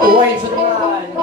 Away for the line.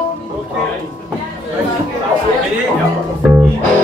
One,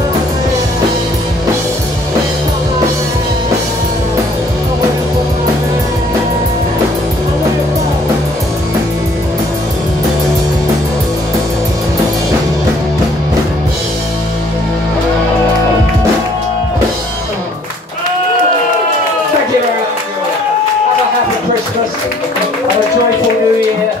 Christmas. Have a joyful New Year.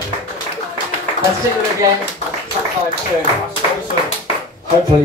And see you again sometime soon. Hopefully. Hopefully.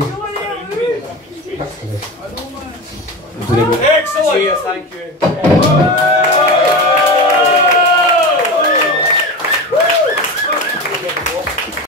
Excellent. Cheers, thank you.